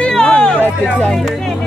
Gabriel!